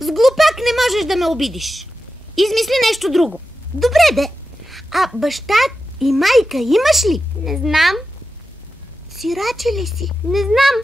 С глупак не можеш да ме обидиш. Измисли нещо друго. Добре, де. А баща и майка имаш ли? Не знам. Сираче ли си? Не знам.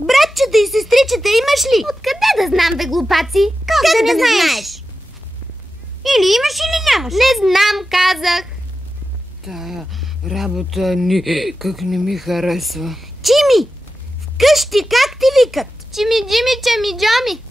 Братчета и сестричета имаш ли? Откъде да знам, бе, глупаци? Как, да, да не знаеш? знаеш? Или имаш, или нямаш. Не знам, казах. Тая работа никак не ми харесва. Чими, вкъщи как ти викат? Чими, джими, чеми, джоми.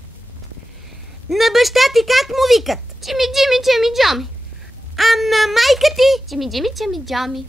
На баща ти как му викат? Чими, джими, чеми, джоми. А на майка ти? Чими, джими, чеми, джоми.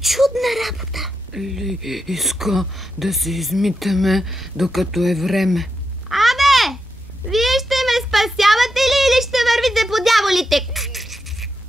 Чудна работа. Ли иска да се измитаме, докато е време. Абе, вие ще ме спасявате ли или ще вървите по дяволите?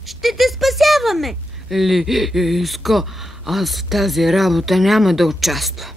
Ще те спасяваме. Ли иска, аз в тази работа няма да участвам.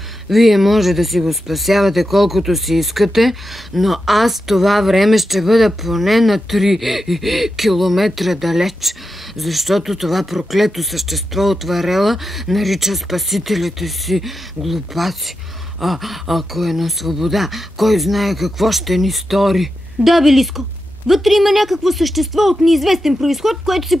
Вие може да си го спасявате колкото си искате, но аз това време ще бъда поне на 3 километра далеч, защото това проклето същество от Варела нарича спасителите си глупаци. А ако е на свобода, кой знае какво ще ни стори? Да, Белиско. Вътре има някакво същество от неизвестен происход, което си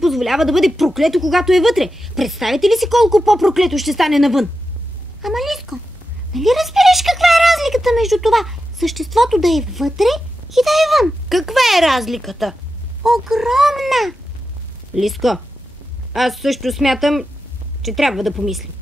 позволява да бъде проклето, когато е вътре. Представете ли си колко по-проклето ще стане навън? Ама Лиско, нали разбираш каква е разликата между това съществото да е вътре и да е вън? Каква е разликата? Огромна! Лиско, аз също смятам, че трябва да помислим.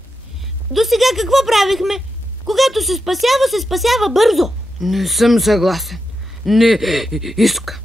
До сега какво правихме? Когато се спасява, се спасява бързо. Не съм съгласен. Не искам.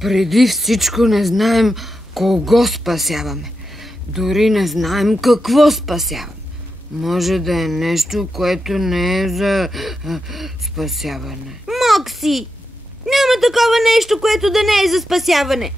Преди всичко не знаем кого спасяваме. Дори не знаем какво спасяваме. Може да е нещо, което не е за а, спасяване. Мокси! Няма такова нещо, което да не е за спасяване.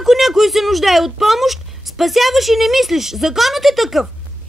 Ако някой се нуждае от помощ, спасяваш и не мислиш. Законът е такъв.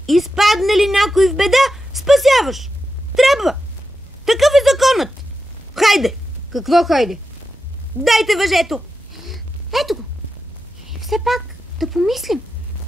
Изпадне ли някой в беда, спасяваш. Трябва. Такъв е законът. Хайде, Какво хайде? дайте въжето. Ето го. Все пак, да помислим.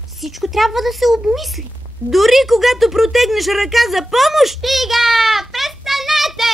Всичко трябва да се обмисли. Дори когато протегнеш ръка за помощ, Стига! Престанете!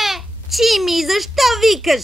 Чими, защо викаш?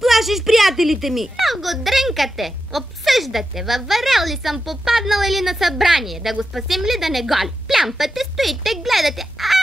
Плашиш приятелите ми. Много дрънкате. Обсъждате. Във варел ли съм попаднала или на събрание? Да го спасим ли да не голи? Плямпате, стоите, гледате. А,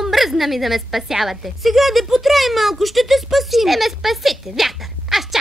омръзна ми да ме спасявате. Сега да потрай малко, ще те спасим. Те ме спасите, вятър.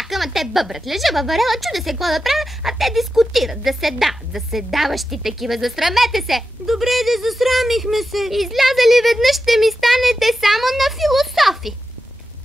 Чакам, а те бъбрат. Лежа във варела, чуда се какво да правя, а те дискутират. Да се да, да се даващи такива, засрамете се. Добре, да засрамихме се. Изляза ли веднъж ще ми станете само на философи.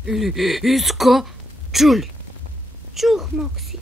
Ли иска, чули? Чух, Мокси.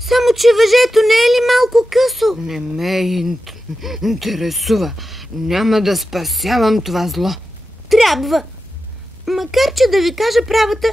Само, че въжето не е ли малко късо? Не ме ин- интересува. Няма да спасявам това зло. Трябва. Макар, че да ви кажа правата,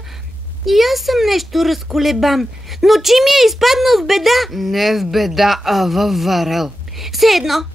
и аз съм нещо разколебан. Но чи ми е изпаднал в беда? Не в беда, а във варел. Все едно.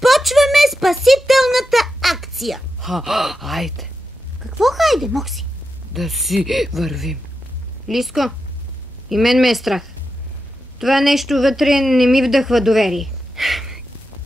Почваме спасителната акция. Ха, айде, Какво хайде, Мокси? да си вървим. Лиско, и мен ме е страх. Това нещо вътре не ми вдъхва доверие.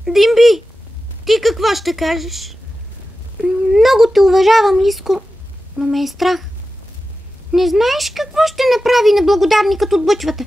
Димби, ти какво ще кажеш? Много те уважавам, Лиско, но ме е страх. Не знаеш какво ще направи неблагодарникът от бъчвата.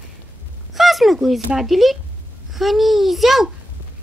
Ха сме го извадили, ха ни е изял.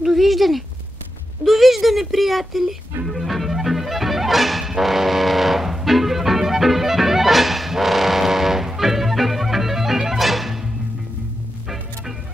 Довиждане. Довиждане, приятели.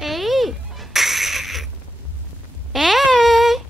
Ей! Ей!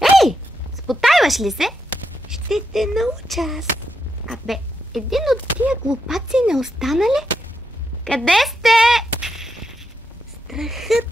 Ей! Спотайваш ли се? Ще те науча аз. Един от тия глупаци не остана ли? Къде сте? Страхът.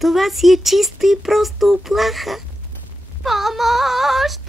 Това си е чисто и просто оплаха. Помощ!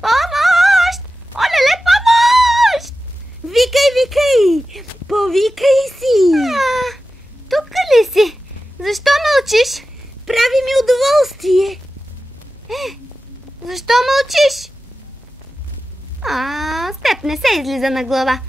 Помощ! Олеле, помощ! Викай, викай! Повикай си! А, тук ли си? Защо мълчиш? Прави ми удоволствие. Е, защо мълчиш? А, с теб не се излиза на глава.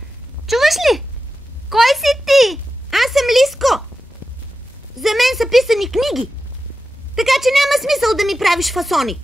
Чуваш ли? Кой си ти? Аз съм Лиско. За мен са писани книги. Така че няма смисъл да ми правиш фасони.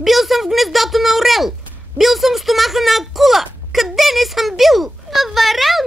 Бил съм в гнездото на орел. Бил съм в стомаха на акула. Къде не съм бил? Във варел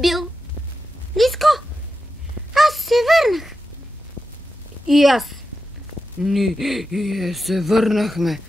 бил. Лиско, аз се върнах. И аз. Ние и се върнахме.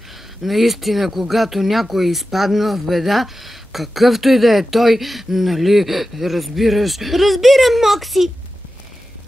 Наистина, когато някой е изпаднал в беда, какъвто и да е той, нали, разбираш, Разбирам, Мокси.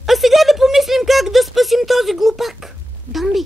А сега да помислим как да спасим този глупак. Домби,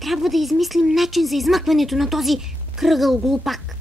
трябва да измислим начин за измъкването на този кръгъл глупак.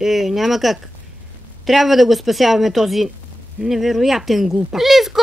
Е, няма как. Трябва да го спасяваме този невероятен глупак. Лиско,